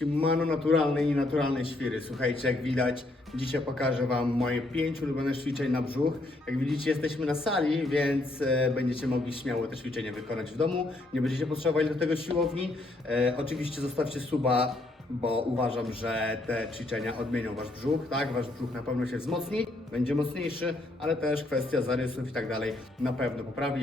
Siemano naturalne i naturalne świry. Słuchajcie, jak widać, dzisiaj pokażę Wam moje pięć ulubionych ćwiczeń na brzuch. Jak widzicie, jesteśmy na sali, więc e, będziecie mogli śmiało te ćwiczenia wykonać w domu. Nie będziecie potrzebowali do tego siłowni. E, oczywiście zostawcie suba, bo uważam, że te ćwiczenia odmienią Wasz brzuch, tak? Wasz brzuch na pewno się wzmocni, będzie mocniejszy, ale też kwestia zarysów i tak dalej na pewno poprawi,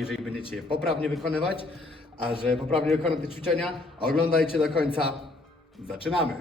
jeżeli będziecie je poprawnie wykonywać. A że poprawnie wykonać te ćwiczenia, oglądajcie do końca. Zaczynamy!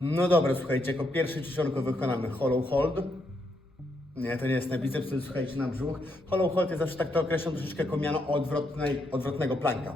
No dobra, słuchajcie, jako pierwsze ćwiczonko wykonamy hollow hold. Nie, to nie jest na biceps, to jest, słuchajcie, na brzuch. Hollow hold jest zawsze tak to określam troszeczkę jako miano odwrotnej, odwrotnego planka.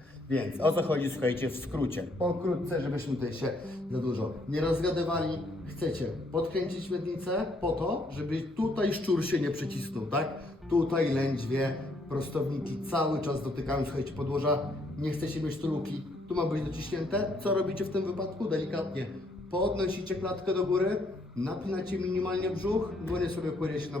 Więc o co chodzi, słuchajcie, w skrócie. Pokrótce, żebyśmy tutaj się za dużo nie rozgadywali. Chcecie podkręcić miednicę po to, żeby tutaj szczur się nie przycisnął, tak? Tutaj lędźwie, prostowniki cały czas dotykają, słuchajcie, podłoża. Nie chcecie mieć tu luki, tu ma być dociśnięte. Co robicie w tym wypadku? Delikatnie podnosicie klatkę do góry, napinacie minimalnie brzuch, dłonie sobie kładziecie na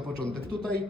początek tutaj,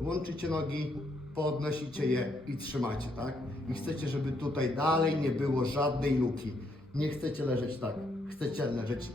łączycie nogi, podnosicie je i trzymacie, tak? I chcecie, żeby tutaj dalej nie było żadnej luki. Nie chcecie leżeć tak, chcecie leżeć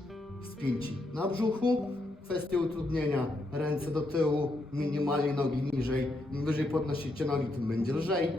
spięci na brzuchu. Kwestia utrudnienia, ręce do tyłu, minimalnie nogi niżej. Im wyżej podnosicie nogi, tym będzie lżej.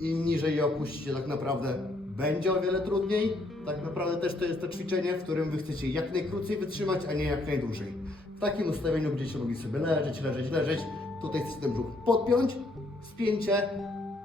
Im niżej je opuścicie, tak naprawdę będzie o wiele trudniej. Tak naprawdę też to jest to ćwiczenie, w którym Wy chcecie jak najkrócej wytrzymać, a nie jak najdłużej. W takim ustawieniu będziecie mogli sobie leżeć, leżeć, leżeć. Tutaj chcecie ten brzuch podpiąć, spięcie,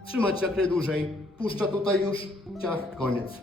trzymać jak najdłużej. Puszcza tutaj już, ciach, koniec.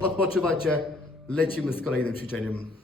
Odpoczywacie, lecimy z kolejnym ćwiczeniem.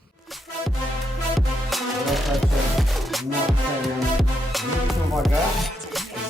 Zwróćcie uwagę,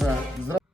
że.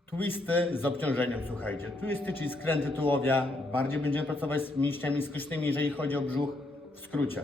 Twisty z obciążeniem, słuchajcie. Twisty, czyli skręty tułowia. Bardziej będziemy pracować z mięśniami skośnymi, jeżeli chodzi o brzuch. W skrócie.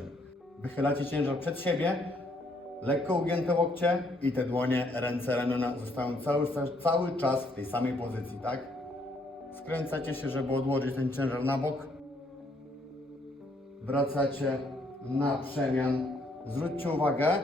Wychylacie ciężar przed siebie, lekko ugięte łokcie i te dłonie, ręce, ramiona zostają cały, cały czas w tej samej pozycji, tak? Skręcacie się, żeby odłożyć ten ciężar na bok. Wracacie na przemian. Zwróćcie uwagę,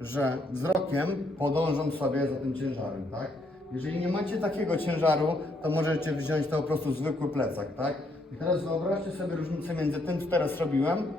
że wzrokiem podążam sobie za tym ciężarem, tak? Jeżeli nie macie takiego ciężaru, to możecie wziąć to po prostu zwykły plecak, tak? I teraz wyobraźcie sobie różnicę między tym, co teraz robiłem,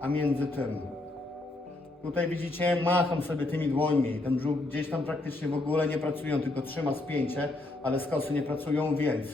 a między tym. Tutaj widzicie, macham sobie tymi dłońmi. Ten brzuch gdzieś tam praktycznie w ogóle nie pracują, tylko trzyma spięcie, ale skosy nie pracują, więc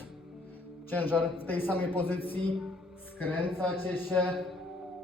ciężar w tej samej pozycji, skręcacie się,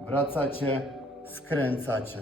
wracacie, skręcacie.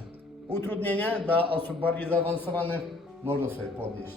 Utrudnienie dla osób bardziej zaawansowanych można sobie podnieść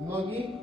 nogi.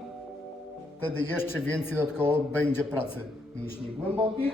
Wtedy jeszcze więcej dodatkowo będzie pracy mięśni głębokich.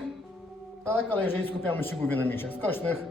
Tak, ale jeżeli skupiamy się głównie na mięśniach skośnych,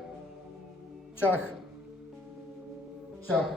ciach, ciach,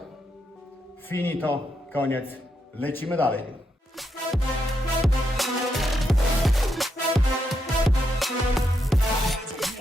finito, koniec, lecimy dalej.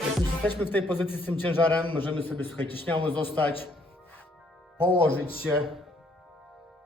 Jak jesteśmy w tej pozycji z tym ciężarem, możemy sobie, słuchajcie, śmiało zostać, położyć się,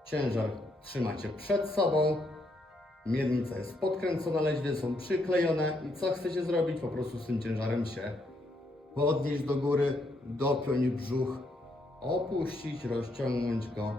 ciężar trzymacie przed sobą, miednica jest podkręcona, leźwie są przyklejone i co chcecie zrobić? Po prostu z tym ciężarem się podnieść do góry, dopiąć brzuch, opuścić, rozciągnąć go,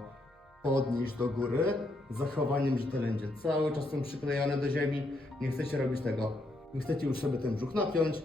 podnieść do góry, zachowaniem, że te lędzie cały czas są przyklejone do ziemi. Nie chcecie robić tego. Wy chcecie już sobie ten brzuch napiąć,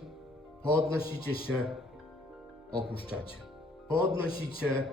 podnosicie się, opuszczacie. Podnosicie,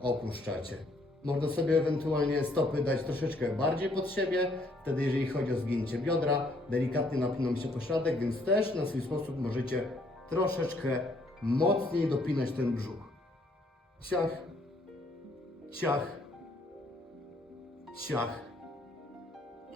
opuszczacie. Można sobie ewentualnie stopy dać troszeczkę bardziej pod siebie. Wtedy, jeżeli chodzi o zgięcie biodra, delikatnie napinam się pośladek, więc też na swój sposób możecie troszeczkę mocniej dopinać ten brzuch. Ciach, ciach, ciach.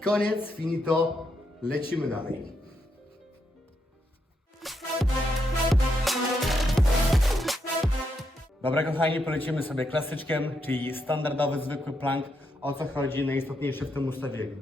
Koniec, finito, lecimy dalej. Dobra, kochani, polecimy sobie klasyczkiem, czyli standardowy, zwykły plank. O co chodzi najistotniejsze w tym ustawieniu?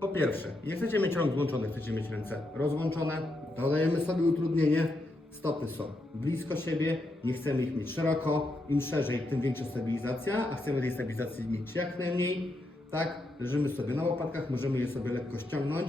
Po pierwsze, nie chcecie mieć rąk złączonych, chcecie mieć ręce rozłączone. Dodajemy sobie utrudnienie. Stopy są blisko siebie, nie chcemy ich mieć szeroko. Im szerzej, tym większa stabilizacja, a chcemy tej stabilizacji mieć jak najmniej. Tak, leżymy sobie na łopatkach, możemy je sobie lekko ściągnąć.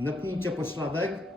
Napnijcie pośladek,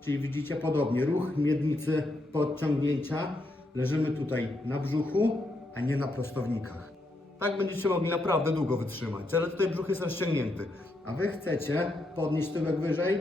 Czyli widzicie podobnie, ruch miednicy podciągnięcia. Leżymy tutaj na brzuchu, a nie na prostownikach. Tak będziecie mogli naprawdę długo wytrzymać, ale tutaj brzuch jest rozciągnięty. A wy chcecie podnieść tyłek wyżej,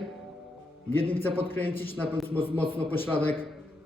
Miednicę podkręcić, napiąć moc- mocno pośladek.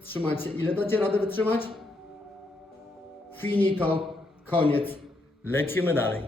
Trzymacie. Ile dacie radę wytrzymać? Finito. Koniec. Lecimy dalej.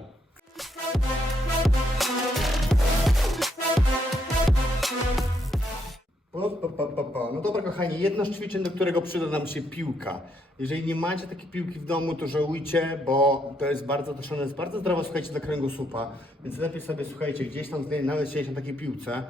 Po, po, po, po. No dobra, kochani, jedno z ćwiczeń, do którego przyda nam się piłka. Jeżeli nie macie takiej piłki w domu, to żałujcie, bo to jest bardzo, ona jest bardzo zdrowa, słuchajcie, dla kręgosłupa. Więc lepiej sobie, słuchajcie, gdzieś tam nawet siedzieć na takiej piłce,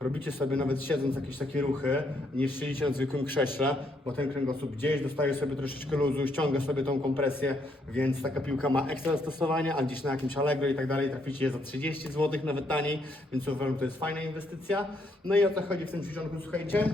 robicie sobie nawet siedząc jakieś takie ruchy, niż siedzicie na zwykłym krześle, bo ten kręgosłup gdzieś dostaje sobie troszeczkę luzu, ściąga sobie tą kompresję, więc taka piłka ma ekstra zastosowanie, a gdzieś na jakimś Allegro i tak dalej traficie je za 30 zł, nawet taniej, więc uważam, że to jest fajna inwestycja. No i o co chodzi w tym ćwiczonku, słuchajcie?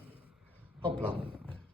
Hopla.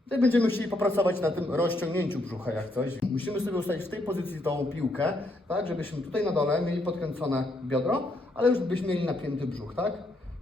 Tutaj będziemy chcieli popracować na tym rozciągnięciu brzucha jak coś. Musimy sobie ustawić w tej pozycji tą piłkę, tak, żebyśmy tutaj na dole mieli podkręcone biodro, ale już byśmy mieli napięty brzuch, tak?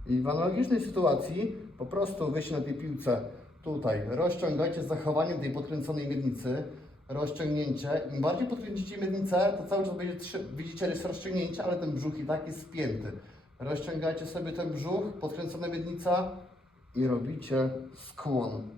I w analogicznej sytuacji po prostu wyjść na tej piłce tutaj, rozciągajcie z zachowaniem tej podkręconej miednicy, rozciągnięcie. Im bardziej podkręcicie miednicę, to cały czas będzie, trzy- widzicie, jest rozciągnięcie, ale ten brzuch i tak jest spięty. Rozciągajcie sobie ten brzuch, podkręcona miednica i robicie skłon.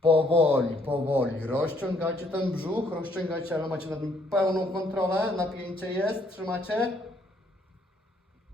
Powoli, powoli. Rozciągacie ten brzuch, rozciągacie, ale macie nad nim pełną kontrolę. Napięcie jest, trzymacie.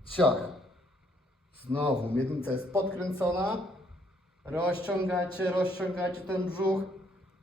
Ciach. Znowu, miednica jest podkręcona. Rozciągacie, rozciągacie ten brzuch.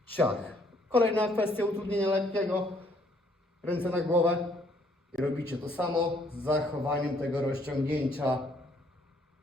Ciach. Kolejna kwestia utrudnienia lekkiego. Ręce na głowę. I robicie to samo z zachowaniem tego rozciągnięcia.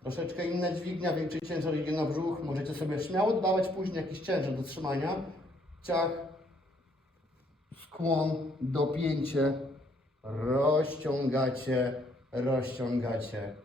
Troszeczkę inna dźwignia, większy ciężar idzie na brzuch. Możecie sobie śmiało dodawać później jakiś ciężar do trzymania. Ciach, skłon, dopięcie, rozciągacie, rozciągacie.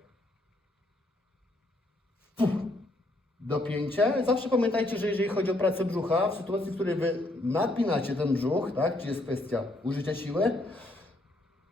Dopięcie. Zawsze pamiętajcie, że jeżeli chodzi o pracę brzucha, w sytuacji, w której wy napinacie ten brzuch, tak, czy jest kwestia użycia siły,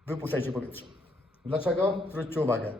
wypuszczajcie powietrze. Dlaczego? Zwróćcie uwagę.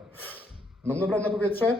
Mam nabrane powietrze?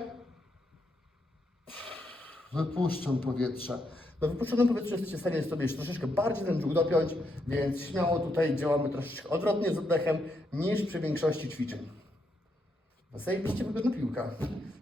Wypuszczam powietrze. Na wypuszczonym powietrzu jesteście w stanie sobie troszeczkę bardziej ten brzuch dopiąć, więc śmiało tutaj działamy troszeczkę odwrotnie z oddechem niż przy większości ćwiczeń. Zajebiście wygodna piłka.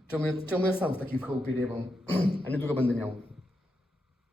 Czemu, ja- czemu ja sam w takiej chałupie nie mam? A niedługo będę miał.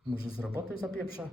Może z roboty zapieprza?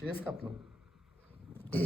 Się nie skapną.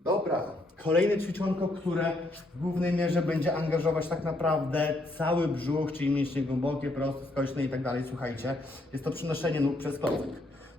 Dobra, kolejne ćwiczonko, które w głównej mierze będzie angażować tak naprawdę cały brzuch, czyli mięśnie głębokie, proste, skośne i tak dalej. Słuchajcie, jest to przenoszenie nóg przez klocek.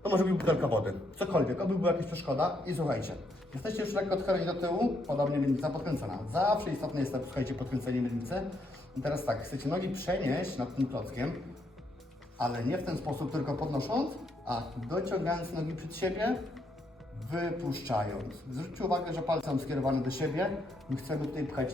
To może być butelka wody, cokolwiek, oby była jakaś przeszkoda. I słuchajcie, jesteście już lekko odchyleni do tyłu, podobnie miednica podkręcona. Zawsze istotne jest, słuchajcie, podkręcenie miednicy. I teraz tak, chcecie nogi przenieść nad tym klockiem, ale nie w ten sposób, tylko podnosząc, a dociągając nogi przed siebie, wypuszczając. Zwróćcie uwagę, że palce są skierowane do siebie. My chcemy tutaj pchać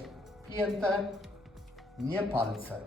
piętę, nie palce.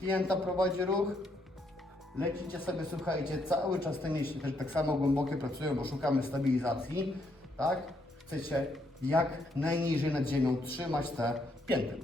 Pięta prowadzi ruch. Lecicie sobie, słuchajcie, cały czas te mięśnie też tak samo głębokie pracują, bo szukamy stabilizacji, tak? Chcecie jak najniżej nad ziemią trzymać te pięty.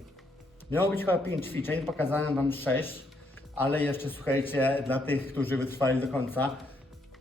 Miało być chyba 5 ćwiczeń, pokazałem Wam 6, ale jeszcze słuchajcie, dla tych, którzy wytrwali do końca,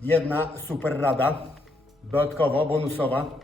jedna super rada, dodatkowo, bonusowa,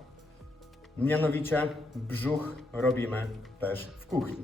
mianowicie brzuch robimy też w kuchni.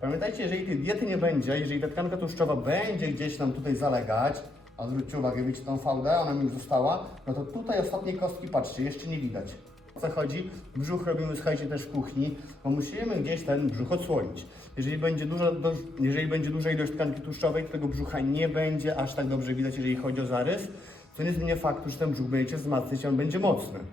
Pamiętajcie, jeżeli tej diety nie będzie, jeżeli ta tkanka tłuszczowa będzie gdzieś nam tutaj zalegać, a zwróćcie uwagę, widzicie tą fałdę, ona mi już została, no to tutaj ostatnie kostki, patrzcie, jeszcze nie widać. O co chodzi? Brzuch robimy, słuchajcie, też w kuchni, bo musimy gdzieś ten brzuch odsłonić. Jeżeli będzie, duża, do, jeżeli będzie duża ilość tkanki tłuszczowej, to tego brzucha nie będzie aż tak dobrze widać, jeżeli chodzi o zarys, co nie zmienia faktu, że ten brzuch będziecie wzmacniać on będzie mocny.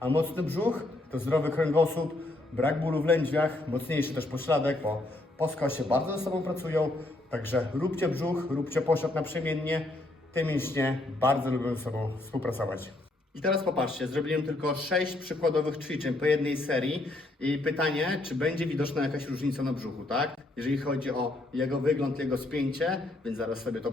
A mocny brzuch to zdrowy kręgosłup, brak bólu w lędźwiach, mocniejszy też pośladek, bo po skosie bardzo ze sobą pracują. Także róbcie brzuch, róbcie posiad naprzemiennie. Te mięśnie bardzo lubią ze sobą współpracować. I teraz popatrzcie, zrobiłem tylko 6 przykładowych ćwiczeń po jednej serii i pytanie, czy będzie widoczna jakaś różnica na brzuchu, tak? Jeżeli chodzi o jego wygląd, jego spięcie, więc zaraz sobie to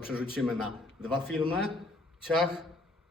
przerzucimy na dwa filmy. Ciach,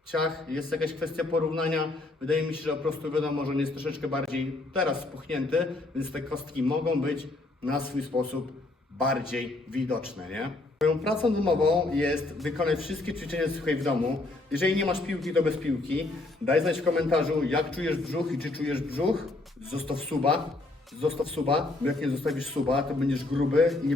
ciach, jest jakaś kwestia porównania. Wydaje mi się, że po prostu wiadomo, że on jest troszeczkę bardziej teraz spuchnięty, więc te kostki mogą być na swój sposób bardziej widoczne, nie? Moją pracą domową jest wykonać wszystkie ćwiczenia suchej w domu. Jeżeli nie masz piłki, to bez piłki. Daj znać w komentarzu, jak czujesz brzuch i czy czujesz brzuch. Zostaw suba. Zostaw suba, bo jak nie zostawisz suba, to będziesz gruby i nie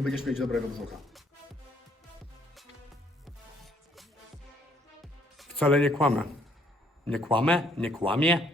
będziesz mieć dobrego brzucha. Wcale nie kłamę. Nie kłamę? Nie kłamie?